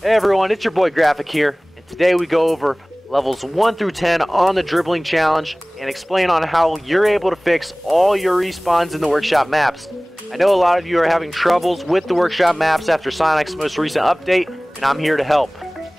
Hey everyone, it's your boy Graphic here, and today we go over levels 1 through 10 on the dribbling challenge and explain on how you're able to fix all your respawns in the workshop maps. I know a lot of you are having troubles with the workshop maps after Psyonix's most recent update, and I'm here to help.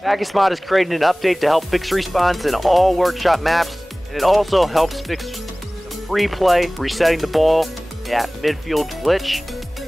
Mod has created an update to help fix respawns in all workshop maps, and it also helps fix the free play resetting the ball at midfield glitch.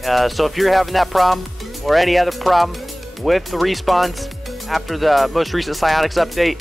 Uh, so if you're having that problem or any other problem with the respawns after the most recent Psyonix update,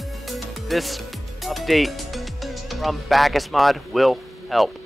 this update from BakkesMod will help.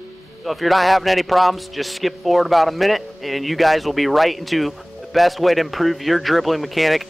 So if you're not having any problems, just skip forward about a minute and you guys will be right into the best way to improve your dribbling mechanic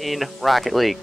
in Rocket League.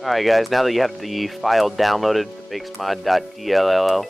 Alright guys, now that you have the file downloaded, the bakkesmod.dll,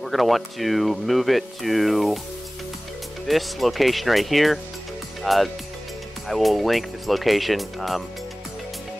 we're going to want to move it to this location right here. Uh, I will link this location um,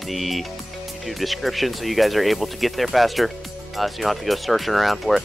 in the YouTube description so you guys are able to get there faster uh, so you don't have to go searching around for it.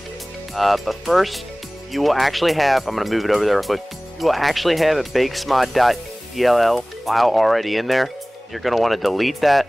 Uh, but first, you will actually have, I'm going to move it over there real quick, you will actually have a bakkesmod.dll file already in there. You're going to want to delete that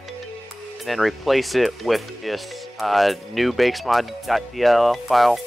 and then replace it with this uh, new bakkesmod.dll file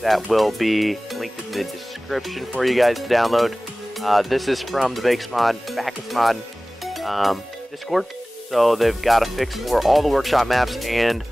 that will be linked in the description for you guys to download. Uh, this is from the BakkesMod, Bacchus Mod um, Discord. So they've got a fix for all the workshop maps and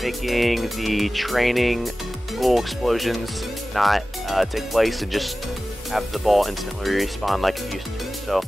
making the training pool explosions not uh, take place and just have the ball instantly respawn like it used to. So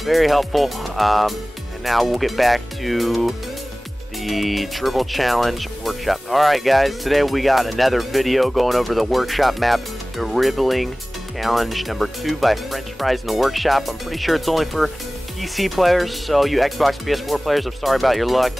very helpful. Um, and now we'll get back to the dribble challenge workshop. All right, guys, today we got another video going over the workshop map dribbling challenge number two by French Fries in the Workshop. I'm pretty sure it's only for PC players, so you Xbox, PS4 players, I'm sorry about your luck,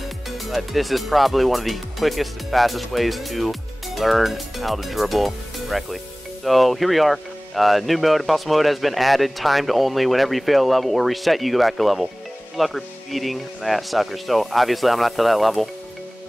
but this is probably one of the quickest and fastest ways to learn how to dribble correctly. So here we are. Uh, new mode, impossible mode has been added, timed only. Whenever you fail a level or reset, you go back to level. Good luck repeating that sucker. So obviously I'm not to that level.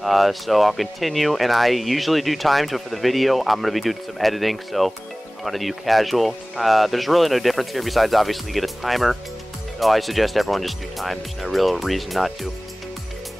Uh, so I'll continue, and I usually do timed, but for the video, I'm going to be doing some editing, so I'm going to do casual. Uh, there's really no difference here besides obviously get a timer. So I suggest everyone just do time. There's no real reason not to.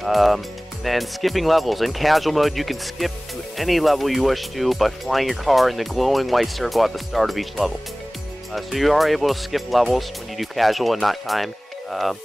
Um, then skipping levels. In casual mode, you can skip to any level you wish to by flying your car in the glowing white circle at the start of each level. Uh, so you are able to skip levels when you do casual and not timed. Um,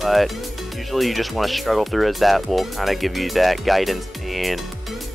but usually you just want to struggle through as that will kind of give you that guidance and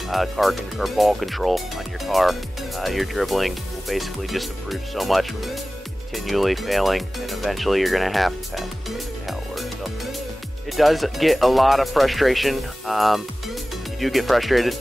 uh, car or ball control on your car uh, your dribbling will basically just improve so much from continually failing, and eventually you're going to have to pass. basically how it works. So it does get a lot of frustration. Um, you do get frustrated,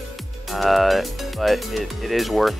uh, but it, it is worth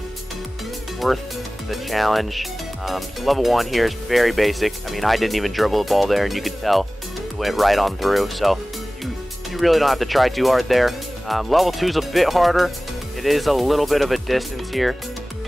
worth the challenge. Um, so level one here is very basic. I mean, I didn't even dribble the ball there, and you could tell it went right on through. So you you really don't have to try too hard there. Um, level two is a bit harder. It is a little bit of a distance here.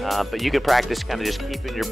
Uh, but you could practice kind of just keeping your,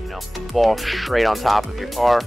you know, ball straight on top of your car.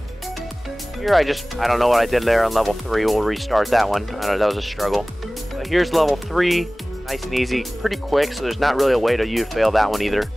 Here I just, I don't know what I did there on level 3. We'll restart that one. I know, that was a struggle. But here's level 3. Nice and easy. Pretty quick, so there's not really a way to you fail that one either.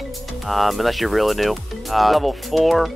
Um, unless you're really new. Uh, level 4.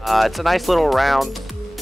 Uh, it's a nice little round,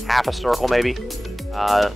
half a circle maybe. Uh,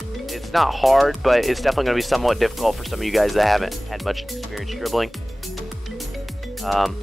not hard, but it's definitely going to be somewhat difficult for some of you guys that haven't had much experience dribbling. Um,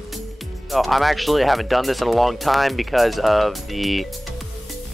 so I'm actually haven't done this in a long time because of the,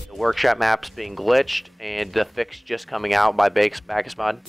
the workshop maps being glitched and the fix just coming out by Bakes BakkesMod.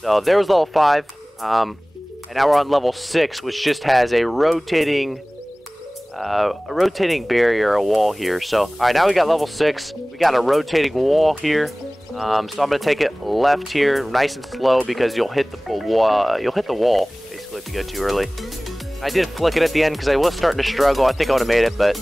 So there was level 5. Um, and now we're on level 6, which just has a rotating uh, a rotating barrier, a wall here. So, all right, now we got level 6. We got a rotating wall here. Um, so I'm to take it left here, nice and slow, because you'll hit the wall. You'll hit the wall, basically, if you go too early. I did flick it at the end because I was starting to struggle. I think I would have made it, but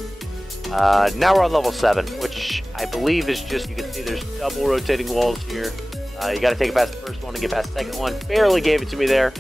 uh, now we're on level 7, which I believe is just, you can see there's double rotating walls here. Uh, you got to take it past the first one and get past the second one. Barely gave it to me there.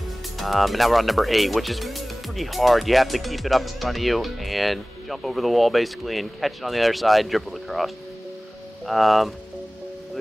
Um, and now we're on number 8, which is pretty hard. You have to keep it up in front of you and jump over the wall, basically, and catch it on the other side, and dribble across. Um,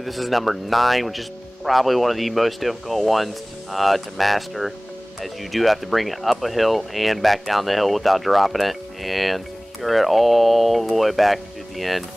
this is number 9, which is probably one of the most difficult ones uh, to master as you do have to bring it up a hill and back down the hill without dropping it and secure it all the way back to the end.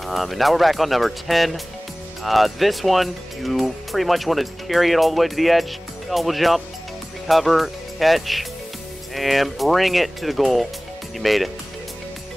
Um, and now we're back on number 10. Uh, this one, you pretty much want to carry it all the way to the edge, double jump, recover, catch, and bring it to the goal, and you made it.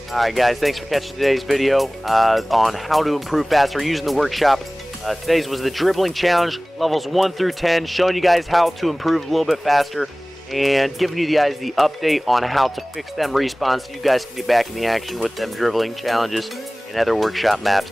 Alright guys, thanks for catching today's video uh, on how to improve faster using the workshop. Uh, today's was the dribbling challenge, levels 1 through 10, showing you guys how to improve a little bit faster and giving you guys the update on how to fix them respawns so you guys can get back in the action with them dribbling challenges and other workshop maps.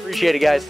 Appreciate it guys.